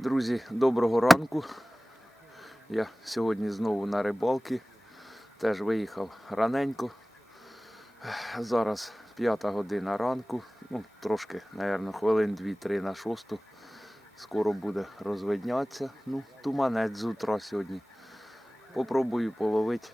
Друзі, доброго ранку. Я сьогодні знову на рибалки. Теж виїхав раненько. Зараз п'ята година ранку. Ну, трошки, мабуть, хвилин 2-3 на шосту. Скоро буде розвиднятися. Ну, туманець з утра сьогодні. Попробую половити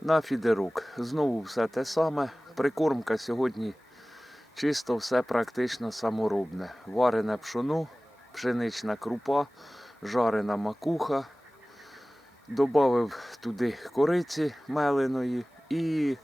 на фідерук. Знову все те саме. Прикормка сьогодні чисто все практично саморобне. Варене пшоно, пшенична крупа, жарена макуха. Добавив туди кориці меленої і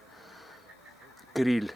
кріль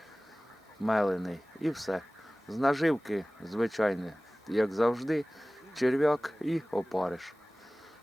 мелений. І все. З наживки, звичайне, як завжди, черв'як і опариш.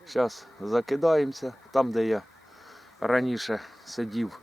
Зараз закидаємося. Там, де я раніше сидів,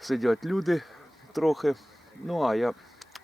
сидять люди трохи. Ну, а я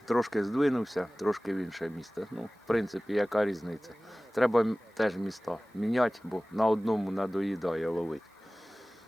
трошки здвинувся, трошки в інше місце. Ну, в принципі, яка різниця? Треба теж міста міняти, бо на одному надоїдає ловити.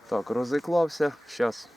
Так, розіклався. Зараз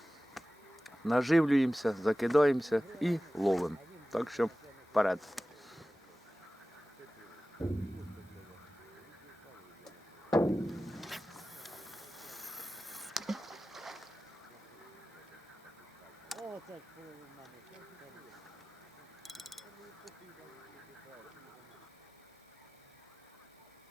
наживлюємося, закидаємося і ловимо. Так що вперед.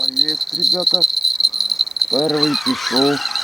Опа, есть, ребята. Первый пішов.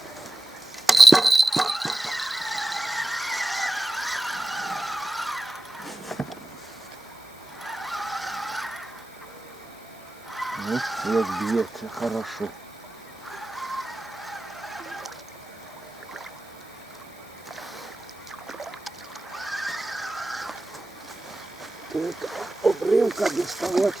Тут обривка доставати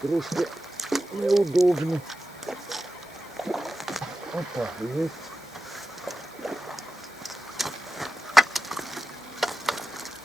трошки неудобно. Опа, є.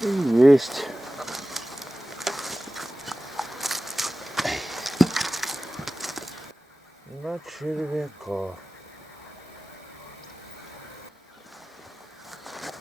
І Єсть. На черв'яка.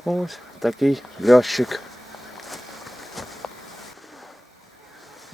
Ось такий лящик.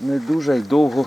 Не дуже й довго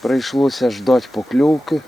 прийшлося ждати покльовки.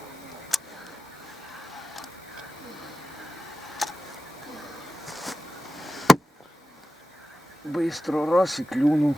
Бистро раз і клюнув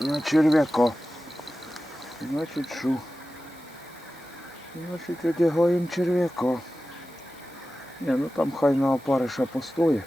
на черв'яка. Значить що? Значить одягаємо черв'яка. Ні, ну там хай на опариша постоє.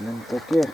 Не таке.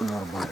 Нормально.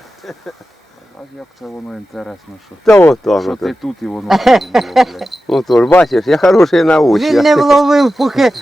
А як це воно інтересно, що, Та отак що от. ти тут і воно тут було, блядь. Отож, бачиш, я хороший на очі. Він не вловив, поки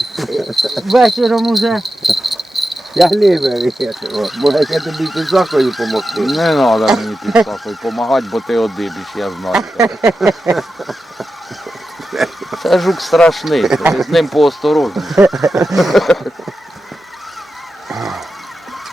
вечором уже. Я вішого. Може я тобі під закою помогти. Не треба мені під сакою допомагати, бо ти одибіш, я знаю. Це жук страшний, ти з ним поосторожніше.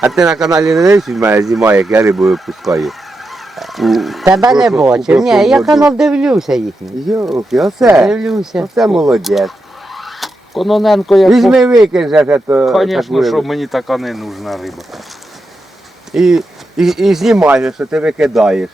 А ти на каналі не дивишся, мене знімає, як я рибу випускаю. У- Тебе не бачив. Ні, я канал дивлюся їхній. Йолки, оце. Дивлюся. Оце молодець. Кононенко як Візьми викинь ж то. Звісно, таку що рибу. мені така не нужна риба. І, і, і знімай, що ти викидаєш.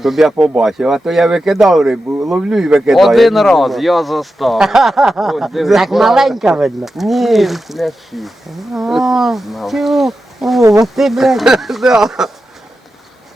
Щоб я побачив. А то я викидав рибу, ловлю і викидаю. Один раз я застав. Ось дивись. Так маленька видно. Ні. Пляші. О, чу. О, от ти, блядь. Да.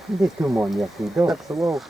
Де туман який, до. Так, слов.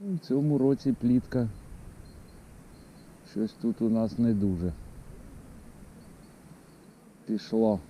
В цьому році плітка. Щось тут у нас не дуже. Пішло.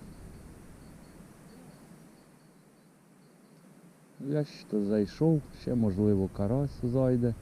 Я ще зайшов, ще можливо карась зайде.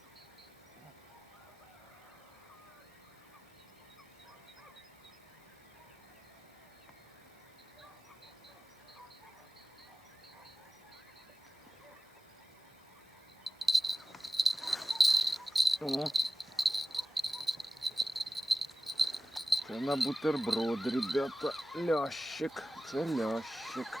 Це на бутерброд, ребята. Лящик. Це лящик.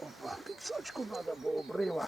Опа, підсачку треба, бо обрива.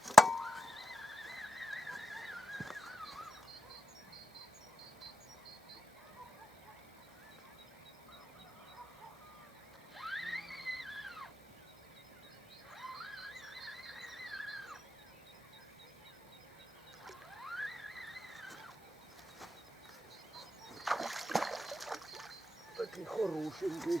Хорошенький.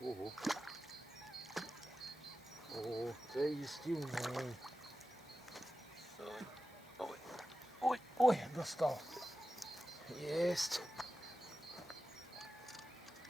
Ого. О, це їстівний. Ой, ой, ой, достав. Єсть.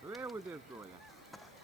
Виведеш, доля.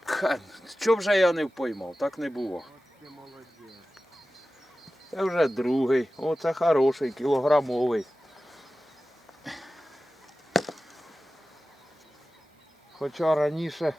Ха, Що вже я не впоймав, так не було. Ти молодець. Це вже другий. О, це хороший, кілограмовий. Хоча раніше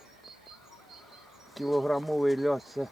кілограмовий лящ це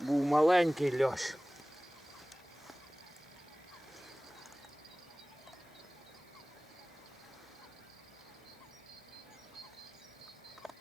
був маленький лящ.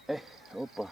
Е, опа.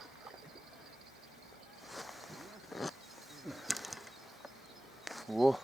Во.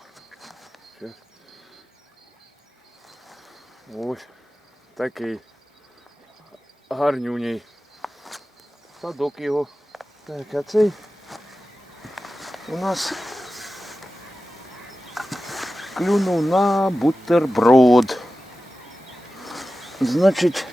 Щас. Ось такий гарнюній. Садок його. Так, а цей у нас клюнув на бутерброд. Значить,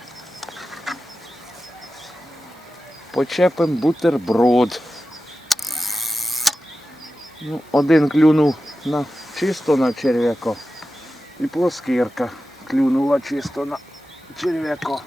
почепим бутерброд. Ну, один клюнув на чисто на черв'яка. І плоскирка клюнула чисто на черв'яка.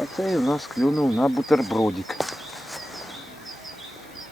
А цей у нас клюнув на бутербродик.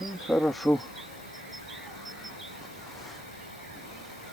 Ну, хорошо.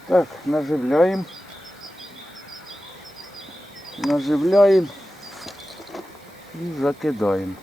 Так, наживляємо. Наживляємо і закидаємо.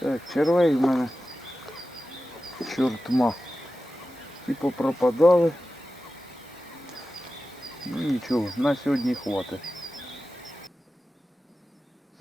Так, червей в мене чортма. І попропадали. Ну нічого, на сьогодні хватить.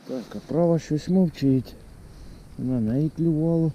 Так, а права щось мовчить. На неї клювало.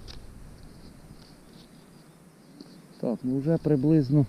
Так, ну вже приблизно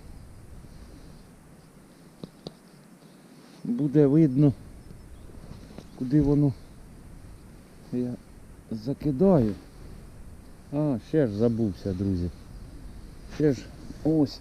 буде видно, куди воно я закидаю. А, ще ж забувся, друзі. Ще ж ось.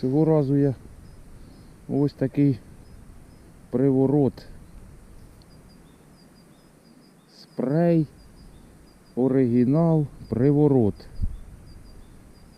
Цього разу я ось такий приворот. Спрей. Оригінал приворот.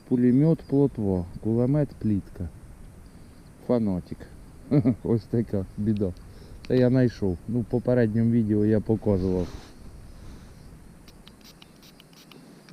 Пулемет плотва. Кулемет плітка. Фанатик. Ось така біда. Це я знайшов. Ну, в попередньому відео я показував.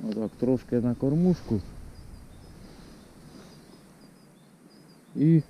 Отак, трошки на кормушку. І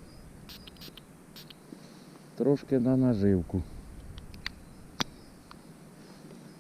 трошки на наживку.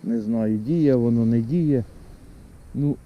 Не знаю, діє воно, не діє. Ну,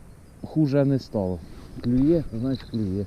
хуже не стало. Клює, значить клює.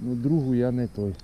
Ну, другу я не той.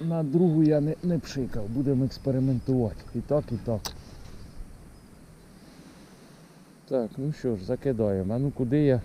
На другу я не, не пшикав, будемо експериментувати. І так, і так. Так, ну що ж, закидаємо. А ну куди я?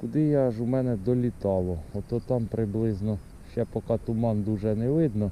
Куди я аж у мене долітало? Ото там приблизно, ще поки туман дуже не видно.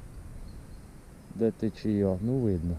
Де течія, ну видно.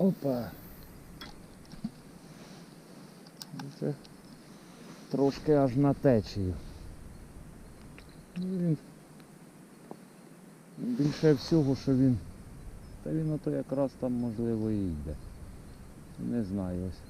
Опа. Це трошки аж на течію. Ну, Він більше всього, що він. Та він ото якраз там можливо і йде. Не знаю ось.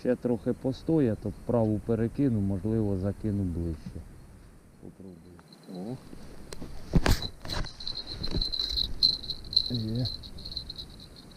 Ще трохи постоя, то вправу перекину, можливо закину ближче. Попробую. О. Є.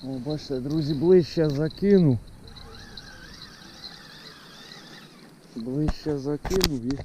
О, бачите, друзі, ближче закинув. Ближче закинув і.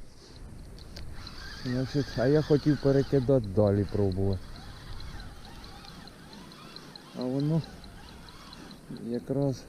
Значить, а я хотів перекидати далі пробувати. А воно якраз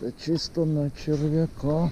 це чисто на черв'яка.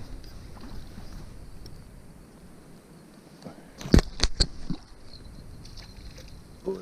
Ой,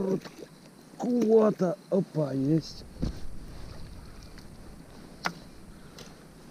короткувата. Опа, есть.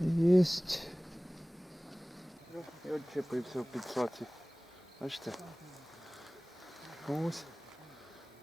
Есть. І от чепився в підсаці. Бачите? Ось.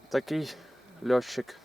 Такий льощик.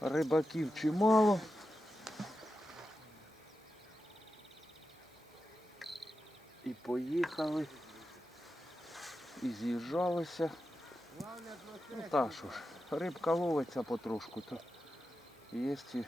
Рибаків чимало. І поїхали. І з'їжджалися. Ну та що ж, рибка ловиться потрошку, то є і,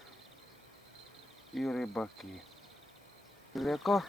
і рибаки. Ряка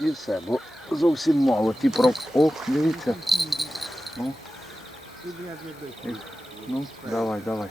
і все, бо зовсім мало. Ті про... Ох, дивіться. Ну, ну давай, давай.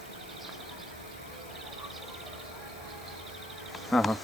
Ага.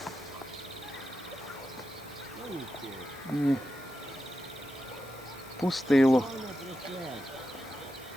Ні. Пустило.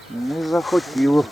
Не захотіло.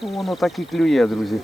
Воно так і клює, друзі.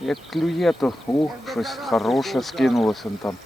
Як клює, то о, щось хороше скинулося там.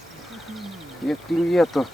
Як клює, то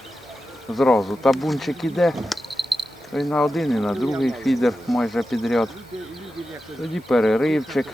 зразу табунчик іде. І на один, і на другий фідер майже підряд. Тоді переривчик.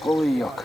Коли як.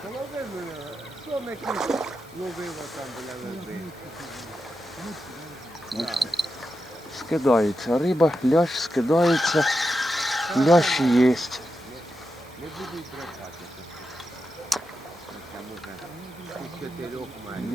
Скидається риба, лящ скидається, лящ є.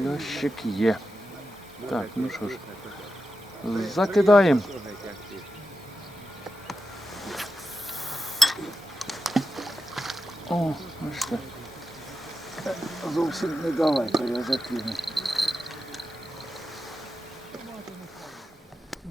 Лящик є. Так, ну що ж, закидаємо. О, бачите. Зовсім недалеко я закину.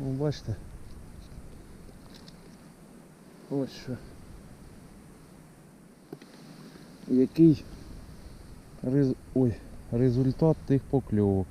О, бачите. Ось що. Який рез... Ой, результат тих покльовок.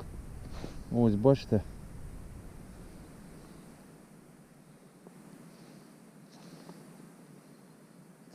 Ось бачите.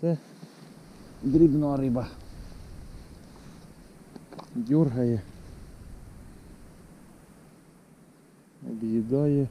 Це дрібна риба. Дергає. Об'їдає.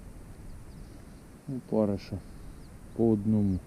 Ну, париша по одному.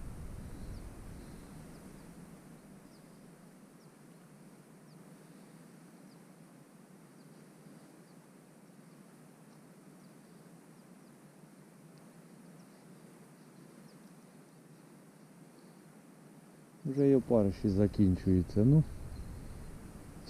Вже і опариші закінчуються. Ну,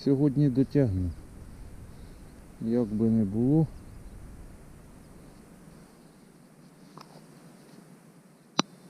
сьогодні дотягну. Як би не було.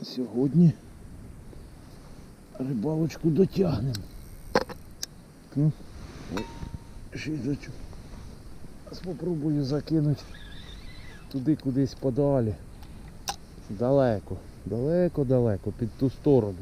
Сьогодні рибалочку дотягнемо. Ну, шизочу. Спробую закинути туди кудись подалі. Далеко, далеко, далеко, під ту сторону.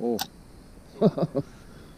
О!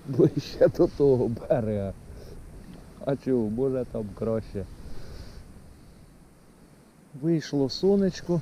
Ближче до того берега. А чого, може там краще. Вийшло сонечко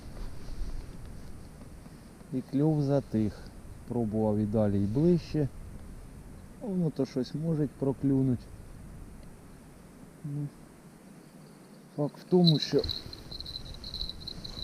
і кльов затих. Пробував і далі і ближче. Воно то щось може проклюнути. Ну, Факт в тому, що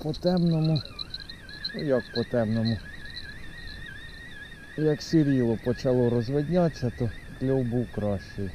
по темному, ну як по темному, як сіріло почало розвиднятися, то кльов був кращий.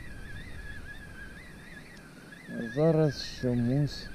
А зараз чомусь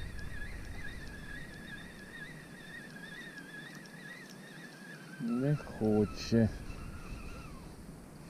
не хоче.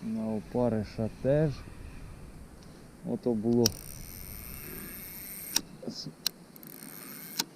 На опариша теж. Ото було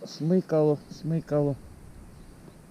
смикало, смикало.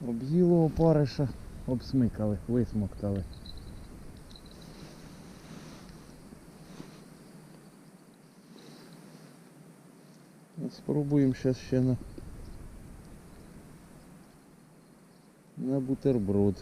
Об'їло опариша, обсмикали, висмоктали. Спробуємо зараз ще на, на бутерброд.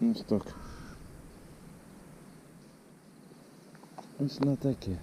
Ось так. Ось на таке.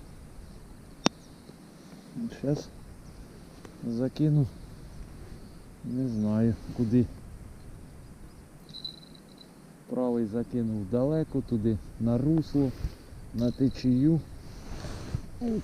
Зараз закину. Не знаю куди. Правий закинув далеко туди, на русло, на течію.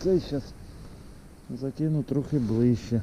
Цей зараз закину трохи ближче.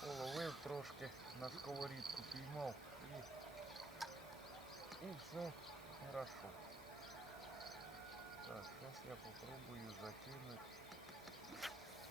Половив трошки, на сковорідку піймав і, і все хорошо. Так, зараз я попробую закинути.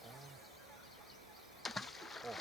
О. О.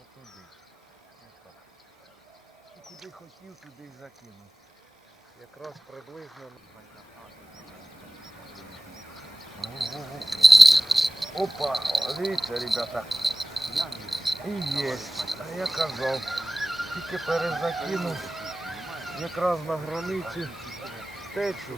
Отуди. Отак. І куди хотів, туди й закинув. Якраз приблизно. Ого-го. Опа, о, дивіться, ребята. І є. А я казав. Тільки перезакинув. Якраз на границі течу.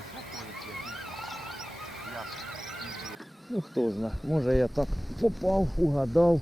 Ну хто знає, може я так попав, угадав.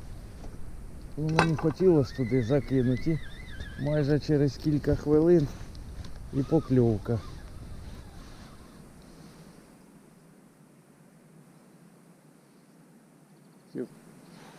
Ну, мені хотілося туди закинути. Майже через кілька хвилин і покльовка.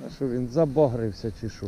А що він забагрився чи що?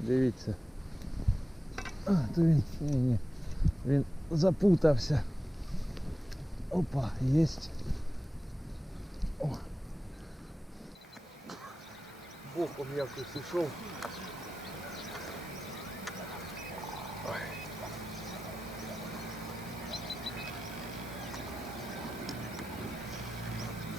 Дивіться. А, то він. Ні, ні. Він запутався. Опа, єсть. Боком якось ішов. Все.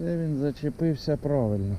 Все він зачепився правильно.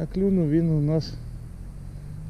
А клюнув він у нас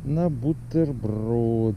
на бутерброд.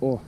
О!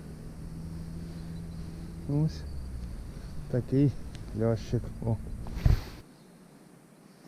Ось такий лящик. О.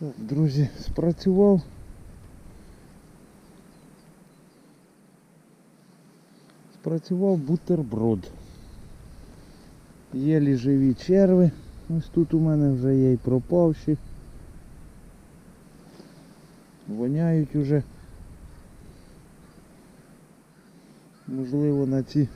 Так, друзі, спрацював. Спрацював бутерброд. Є живі черви. Ось тут у мене вже є і пропавші. Воняють уже. Можливо на ці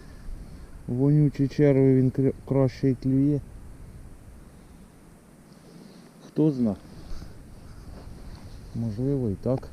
вонючі черви він краще і клює. Хто зна. Можливо і так.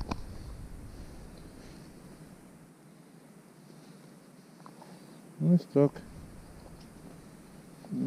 Ось так.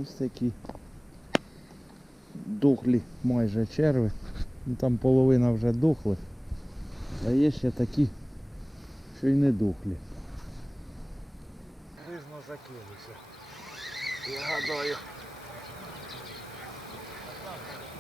Ось такі дохлі майже черви. Ну, Там половина вже дохлих. А є ще такі, що й не дохлі. Приблизно закинуся. Я гадаю.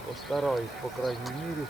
Постараюсь, по крайній мірі,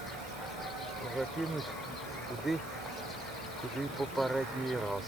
закинуть туди, куди попередній раз.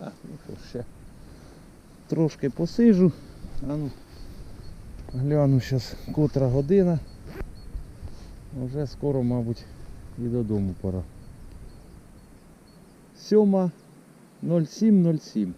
Так, ну що ще. Трошки посижу. А ну, гляну зараз котра година. Вже скоро, мабуть, і додому пора. Сьома 07.07.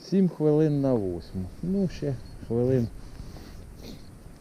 7 хвилин на 8. Ну, ще хвилин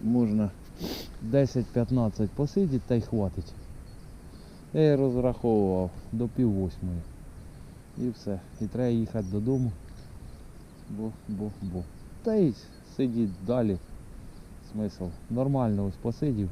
можна 10-15 посидіти та й хватить. Я розраховував до пів восьмої. І все. І треба їхати додому. Бо, бо, бо. Та й сидіть далі. Смисл. Нормально ось посидів.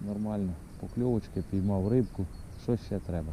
Нормально. Покльовочки, піймав рибку. Що ще треба?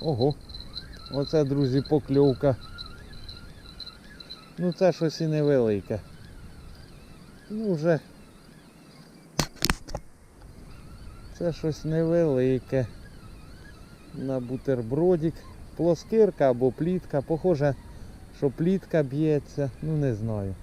Ого. Оце, друзі, покльовка. Ну це щось і невелике. Ну вже. Це щось невелике. На бутербродик. Плоскирка або плітка. Похоже, що плітка б'ється. Ну не знаю.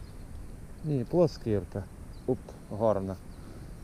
Ні, плоскирка. Оп, гарна.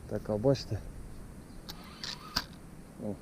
Така, бачите? О.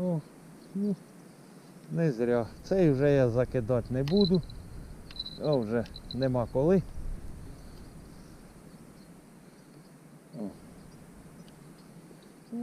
О, ну, не зря. Цей вже я закидати не буду. А вже нема коли.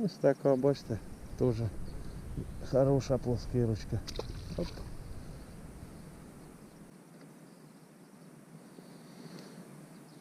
Ось така, бачите, теж хороша плоскирочка. Оп.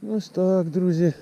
Ось так, друзі.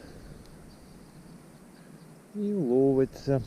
І ловиться.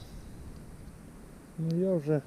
Ну я вже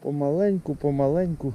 помаленьку, помаленьку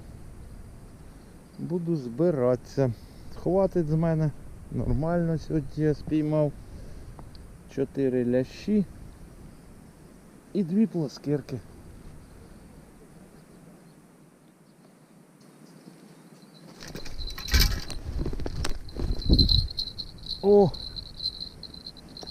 буду збиратися. Хватить з мене. Нормально сьогодні я спіймав. Чотири лящі і дві плоскирки. О!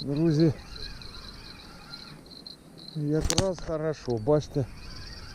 Друзі, якраз хорошо, бачите,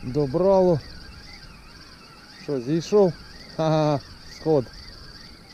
добрало. Що, зійшов? Ха-ха, сход.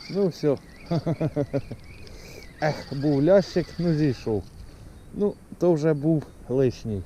Ну все. Ех, був лящик, ну зійшов. Ну, то вже був лишній.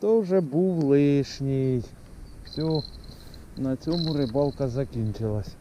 То вже був лишній. Все, на цьому рибалка закінчилась.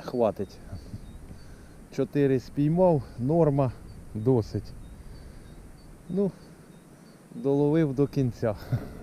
Хватить. Чотири спіймав, норма досить. Ну, доловив до кінця.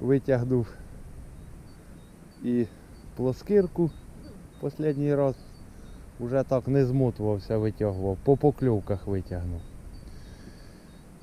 Витягнув і плоскирку останній раз. Уже так не змотувався, витягував. По покльовках витягнув.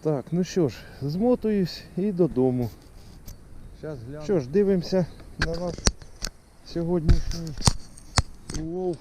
Так, ну що ж, змотуюсь і додому. Що ж, дивимося на наш сьогоднішній улов.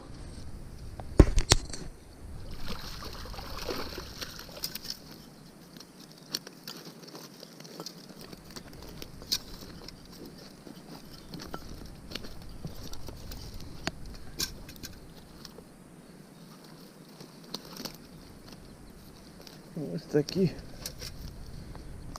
Ось такі.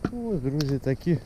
Ось, друзі, такі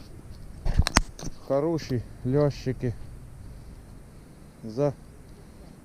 хороші лящики. За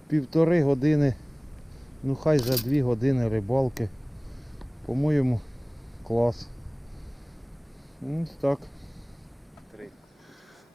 півтори години, ну хай за дві години рибалки. По-моєму, клас. Ось так.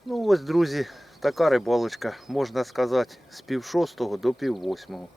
Ну ось, друзі, така рибалочка, можна сказати, з пів шостого до пів восьмого.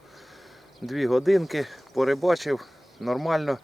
Дві годинки порибачив, нормально.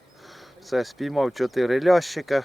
Все, спіймав 4 лящика,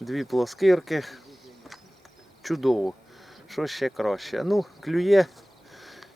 дві плоскирки. Чудово. Що ще краще? Ну, клює,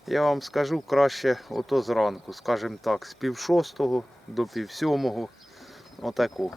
я вам скажу краще ото зранку, скажімо так, з пів шостого до пів сьомого. Отаку.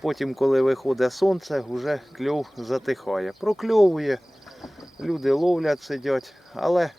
Потім, коли виходить сонце, вже кльов затихає. Прокльовує, люди ловлять, сидять, але,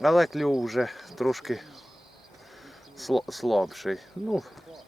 але кльов вже трошки слабший. Ну,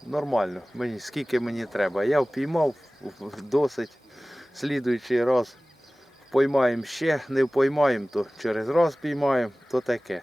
нормально. Мені, скільки мені треба. Я впіймав досить. Слідуючий раз поймаємо ще, не впоймаємо, то через раз піймаємо, то таке.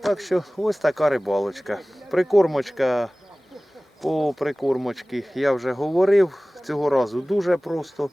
Так що ось така рибалочка. Прикормочка по прикормочці я вже говорив. Цього разу дуже просто.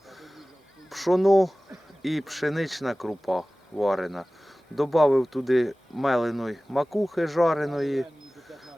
Пшоно і пшенична крупа варена. Добавив туди меленої макухи жареної.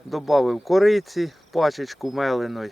Добавив кориці, пачечку меленої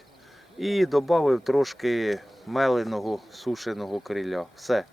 і додав трошки меленого сушеного криля. Все.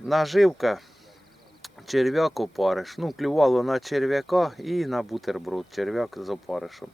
Наживка, черв'як опариш. Ну, клювало на черв'яка і на бутерброд. Черв'як з опаришем.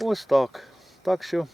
Ось так. Так що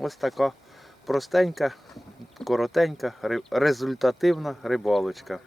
ось така простенька, коротенька, результативна рибалочка.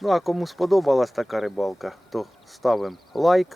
Ну а кому сподобалась така рибалка, то ставимо лайк.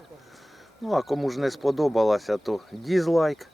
Ну а кому ж не сподобалося, то дізлайк.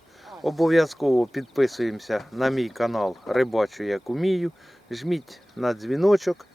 Обов'язково підписуємося на мій канал Рибачу як умію. Жміть на дзвіночок,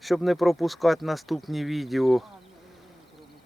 щоб не пропускати наступні відео.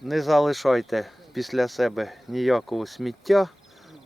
Не залишайте після себе ніякого сміття.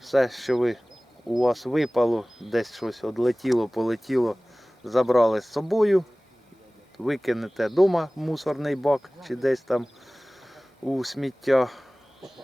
Все, що ви у вас випало, десь щось одлетіло, полетіло, забрали з собою, викинете вдома мусорний бак чи десь там у сміття.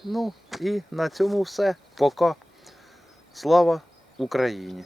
Ну і на цьому все. Пока. Слава Україні!